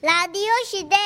라디오 시대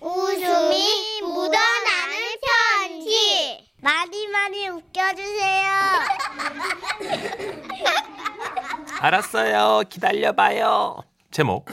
웃음이 묻어나는 편지 많이 많이 웃겨주세요. 알았어요. 기다려봐요. 제목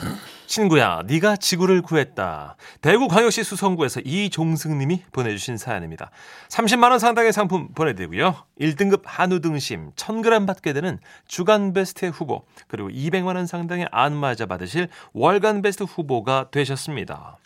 친구야 네가 지구를 구했다. 대구광역시 수성구에서 이종승님이 보내주신 사연입니다. 30만 원 상당의 상품 보내드리고요. 1등급 한우 등심 1000g 받게 되는 주간 베스트 후보 그리고 200만 원 상당의 안마자 받으실 월간 베스트 후보가 되셨습니다.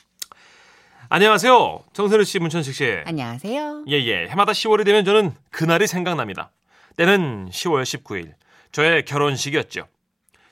안녕하세요. 정선우 씨, 문천식 씨. 안녕하세요. 예 예. 해마다 10월이 되면 저는 그날이 생각납니다. 때는 10월 19일. 저의 결혼식이었죠.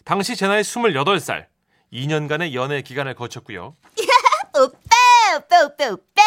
당시 제 나이 28살. 2년간의 연애 기간을 거쳤고요. 오빠, 오빠, 오빠, 오빠.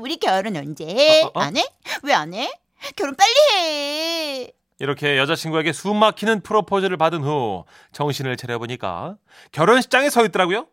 우리 결혼 언제? 어, 어, 어? 안 해? 왜 안 해? 결혼 빨리 해. 이렇게 여자친구에게 숨 막히는 프로포즈를 받은 후 정신을 차려보니까 결혼식장에 서 있더라고요.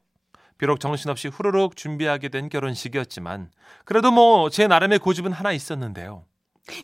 비록 정신없이 후루룩 준비하게 된 결혼식이었지만 그래도 뭐 제 나름의 고집은 하나 있었는데요.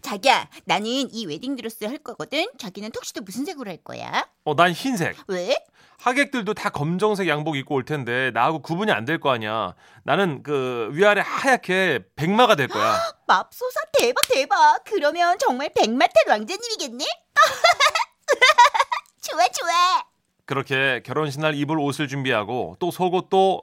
자기야, 나는 이 웨딩 드레스 할 거거든. 자기는 턱시도 무슨 색으로 할 거야? 어, 난 흰색. 왜? 하객들도 다 검정색 양복 입고 올 텐데 나하고 구분이 안 될 거 아니야. 나는 그 위아래 하얗게 백마가 될 거야. 맙소사 대박 대박. 그러면 정말 백마탄 왕자님이겠네? 좋아 좋아. 그렇게 결혼식 날 입을 옷을 준비하고 또 속옷도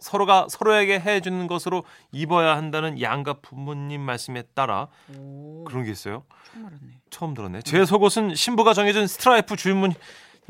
서로가 서로에게 해주는 것으로 입어야 한다는 양가 부모님 말씀에 따라 그런 게 있어요. 처음 들었네. 제 속옷은 신부가 정해준 스트라이프 줄무늬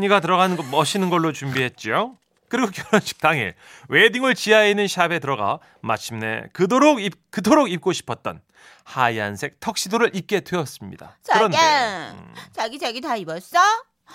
가 들어가는 거 멋있는 걸로 준비했죠. 그리고 결혼식 당일 웨딩홀 지하에 있는 샵에 들어가 마침내 그토록 입 그토록 입고 싶었던 하얀색 턱시도를 입게 되었습니다. 자기야, 음, 자기 자기 다 입었어?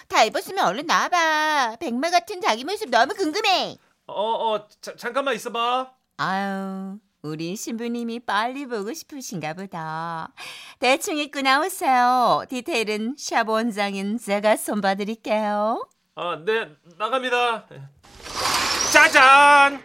다 입었으면 얼른 나와봐. 백마 같은 자기 모습 너무 궁금해. 어, 어, 자, 잠깐만 있어봐. 아유, 우리 신부님이 빨리 보고 싶으신가 보다. 대충 입고 나오세요. 디테일은 샵 원장인 제가 손봐드릴게요. 아, 네, 나갑니다. 짜잔!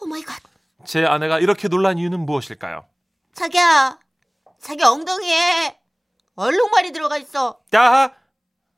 Oh my God. 제 아내가 이렇게 놀란 이유는 무엇일까요? 자기야, 자기 엉덩이에 얼룩말이 들어가 있어. 야하!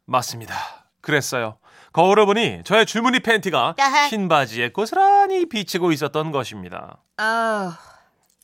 맞습니다. 그랬어요. 거울을 보니 저의 줄무늬 팬티가. 흰 바지에 고스란히 비치고 있었던 것입니다. 아,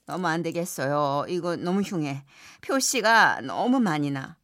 너무 안 되겠어요. 이거 너무 흉해. 표시가 너무 많이 나.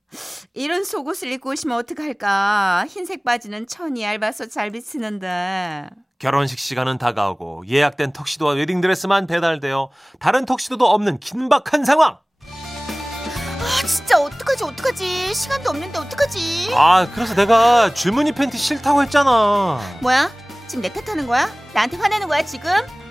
이런 속옷을 입고 오시면 어떡할까? 흰색 바지는 천이 얇아서 잘 비치는데. 결혼식 시간은 다가오고 예약된 턱시도와 웨딩드레스만 배달되어 다른 턱시도도 없는 긴박한 상황. 아, 진짜 어떡하지, 어떡하지? 시간도 없는데 어떡하지? 아, 그래서 내가 줄무늬 팬티 싫다고 했잖아. 뭐야? 지금 내 탓하는 거야? 나한테 화내는 거야, 지금?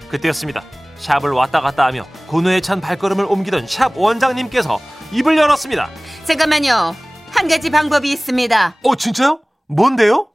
그때였습니다. 샵을 왔다 갔다 하며 고뇌에 찬 발걸음을 옮기던 샵 원장님께서 입을 열었습니다. 잠깐만요. 한 가지 방법이 있습니다. 어, 진짜요? 뭔데요?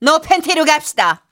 노 팬티로 갑시다.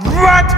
What?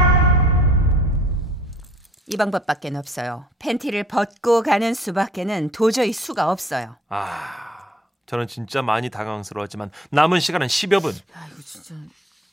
이 방법밖에 없어요. 팬티를 벗고 가는 수밖에는 도저히 수가 없어요. 아, 저는 진짜 많이 당황스러웠지만 남은 시간은 10여 분. 아이고 진짜.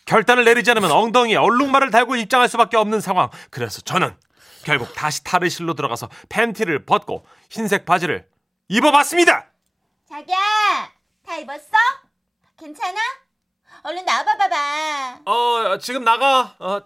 결단을 내리지 않으면 엉덩이에 얼룩말을 달고 입장할 수밖에 없는 상황. 그래서 저는 결국 다시 탈의실로 들어가서 팬티를 벗고 흰색 바지를 입어봤습니다. 자기야, 다 입었어? 괜찮아? 얼른 나와봐봐봐. 어, 지금 나가. 어,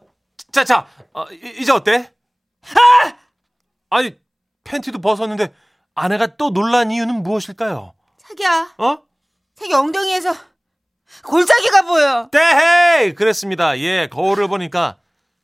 자, 자, 어, 이- 이제 어때? 아! 아니, 팬티도 벗었는데 아내가 또 놀란 이유는 무엇일까요? 자기야, 어? 자기 엉덩이에서 골짜기가 보여. 떼헤이! 그랬습니다. 예, 거울을 보니까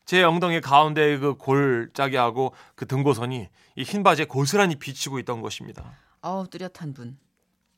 제 엉덩이 가운데 그 골짜기하고 그 등고선이 이 흰 바지에 고스란히 비치고 있던 것입니다. 아우 뚜렷한 분.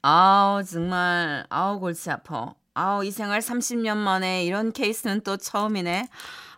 아우 정말 아우 골치 아파. 아우 이 생활 30년 만에 이런 케이스는 또 처음이네.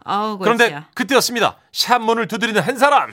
아우 골치야. 그런데 그때였습니다. 샵 문을 두드리는 한 사람.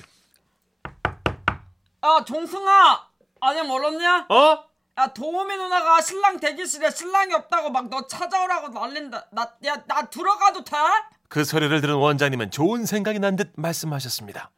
야 종승아 아니 멀었냐? 어? 야 도우미 누나가 신랑 대기실에 신랑이 없다고 막 너 찾아오라고 난린다 나야나 들어가도 돼? 그 소리를 들은 원장님은 좋은 생각이 난 듯 말씀하셨습니다.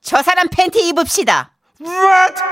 저 사람 팬티 입읍시다. What?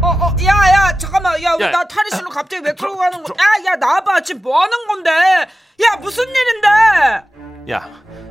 어어 야야 잠깐만 야 야, 나 탈의실로 갑자기 왜 들어, 끌고 가는. 거야? 야야 나와봐 지금 뭐 하는 건데? 야 무슨 일인데? 야,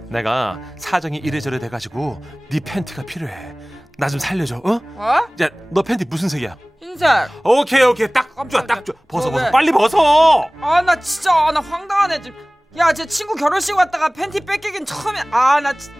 내가 사정이 이래저래 돼가지고 네 팬티가 필요해. 나 좀 살려줘. 어? 어? 야, 너 팬티 무슨 색이야? 흰색 오케이, 오케이. 딱 좋아. 딱 좋아. 벗어, 너 벗어. 왜? 빨리 벗어. 아 나 진짜 아, 나 황당하네 지금 야, 제 친구 결혼식 왔다가 팬티 뺏기긴 처음에 아, 나 진-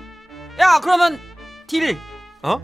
야, 그러면 딜. 어?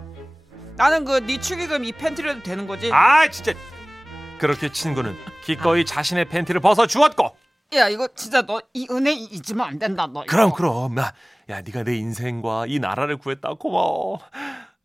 나는 그 네 축의금 이 팬티로 해도 되는 거지? 아 진짜 그렇게 친구는 기꺼이 자신의 팬티를 벗어 주었고 야, 이거 진짜 너 이 은혜 잊으면 안 된다. 너. 그럼 그럼 야, 야 네가 내 인생과 이 나라를 구했다 고마워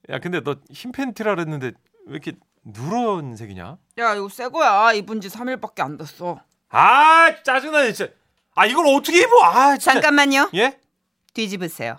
야 근데 너 흰 팬티라 그랬는데 왜 이렇게 누런색이냐 야, 이거 새 거야. 입은 지 3일밖에 안 됐어. 아 짜증나 진짜 아 이걸 어떻게 입어 아 진짜 잠깐만요. 예? 뒤집으세요.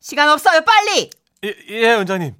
시간 없어요. 빨리. 예, 예 원장님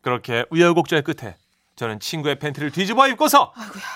그렇게 우여곡절 끝에 저는 친구의 팬티를 뒤집어 입고서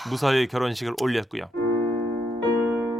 무사히 결혼식을 올렸고요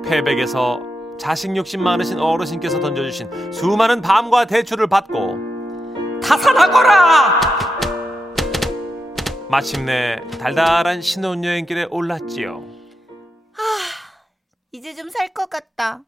패백에서 자식 욕심 많으신 어르신께서 던져주신 수많은 밤과 대추를 받고 타산하거라. 마침내 달달한 신혼여행길에 올랐지요 이제 좀 살 것 같다.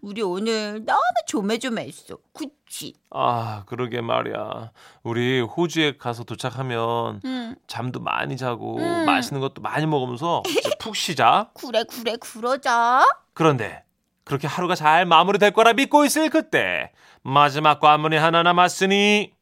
우리 오늘 너무 조매조매했어. 그치? 아 그러게 말이야 우리 호주에 가서 도착하면 응. 잠도 많이 자고 음. 맛있는 것도 많이 먹으면서 푹 쉬자 그래 그래 그러자. 그런데 그렇게 하루가 잘 마무리될 거라 믿고 있을 그때 마지막 관문이 하나 남았으니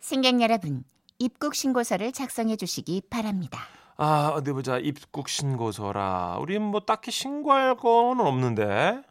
승객 여러분, 입국 신고서를 작성해 주시기 바랍니다. 아 어디 보자 입국 신고서라 우린 뭐 딱히 신고할 거는 없는데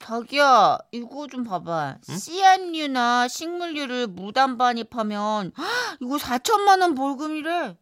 자기야, 이거 좀 봐봐. 씨앗류나 식물류를 무단 반입하면 헉, 이거 4천만 원 벌금이래.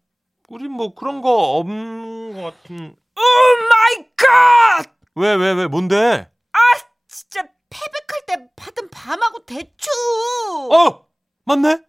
우린 뭐 그런 거 없는 것 같은 my God! 왜 왜 왜 뭔데 진짜 패백할 때 받은 밤하고 대추. 어 맞네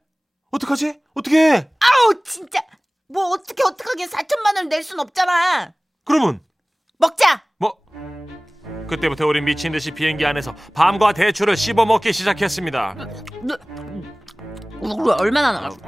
어떡하지 어떻게 아우 진짜 뭐 어떻게 어떡하게 4천만 원낼순 없잖아. 그러면 먹자. 뭐 그때부터 우린 미친 듯이 비행기 안에서 밤과 대추를 씹어 먹기 시작했습니다 우리 얼마나 남았어?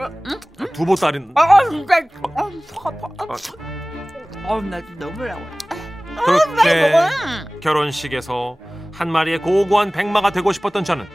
두 보따리 아, 진짜. 아, 속 아파. 어, 나 너무 나와. 그렇게 결혼식에서 한 마리의 고고한 백마가 되고 싶었던 저는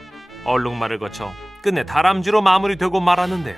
얼룩말을 거쳐 끝내 다람쥐로 마무리되고 말았는데요.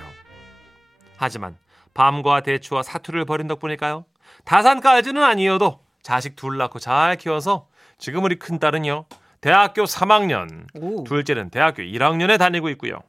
하지만 밤과 대추와 사투를 벌인 덕분일까요? 다산까지는 아니어도 자식 둘 낳고 잘 키워서 지금 우리 큰딸은요 대학교 3학년 오. 둘째는 대학교 1학년에 다니고 있고요.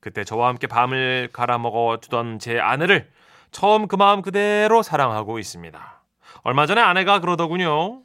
그때 저와 함께 밤을 갈아먹어 주던 제 아내를 처음 그 마음 그대로 사랑하고 있습니다. 얼마 전에 아내가 그러더군요.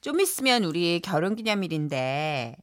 좀 있으면 우리 결혼 기념일인데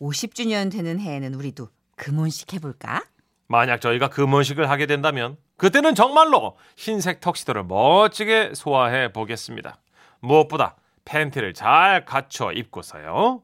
50주년 되는 해에는 우리도 금혼식 해볼까? 만약 저희가 금혼식을 하게 된다면 그때는 정말로 흰색 턱시도를 멋지게 소화해 보겠습니다. 무엇보다 팬티를 잘 갖춰 입고서요.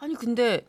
아니 근데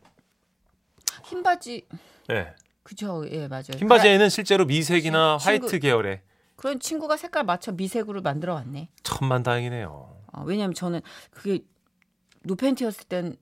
흰 바지. 네. 그죠. 예, 맞아요. 흰 바지에는 실제로 미색이나 친구, 화이트 계열의 그런 친구가 색깔 맞춰 미색으로 만들어 왔네. 천만 다행이네요. 아, 왜냐면 저는 그게 노팬티였을 땐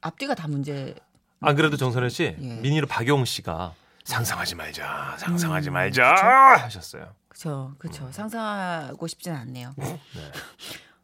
앞뒤가 다 문제. 안 그래도 정선혜 씨 예. 미니로 박용 씨가 상상하지 말자, 상상하지 음, 말자 그쵸? 하셨어요. 그쵸, 그쵸. 상상하고 싶진 않네요. 네.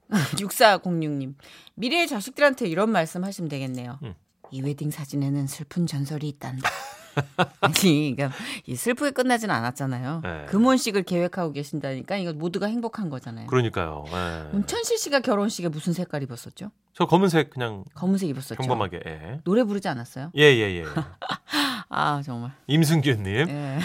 6406님. 미래의 자식들한테 이런 말씀 하시면 되겠네요. 음. 이 웨딩 사진에는 슬픈 전설이 있단다. 아니, 그러니까 이 슬프게 끝나진 않았잖아요. 네. 금혼식을 계획하고 계신다니까 이거 모두가 행복한 거잖아요. 그러니까요. 예. 문천실 씨가 결혼식에 무슨 색깔 입었었죠? 저 검은색 그냥 검은색 입었었죠. 평범하게. 예. 노래 부르지 않았어요? 예, 예, 예. 아 정말. 임승규 님. 예.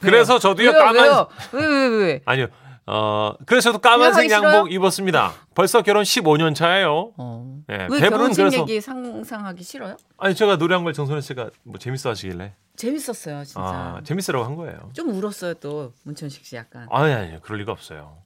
그래서 저도요 왜요? 까만 왜요? 왜, 왜, 왜, 왜? 아니요. 어 그래서 저도 까만색 싫어요? 양복 입었습니다. 벌써 결혼 15년 차예요. 어. 예, 왜 결혼식 그래서 얘기 상상하기 싫어요? 아니 제가 노래한 걸 정선혜 씨가 뭐 재밌어 하시길래 재밌었어요, 진짜. 아 재밌으라고 한 거예요. 좀 울었어요 또 문천식 씨 약간. 아니 아니 그럴 리가 없어요.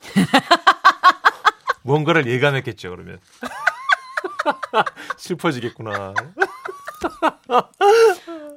뭔가를 예감했겠죠 그러면 슬퍼지겠구나.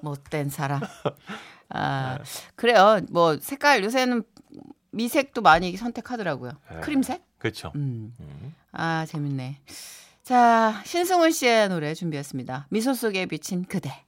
못된 사람. 아 네. 그래요. 뭐 색깔 요새는 미색도 많이 선택하더라고요. 네. 크림색? 그렇죠. 음. 음. 아 재밌네. 자 신승훈 씨의 노래 준비했습니다. 미소 속에 비친 그대.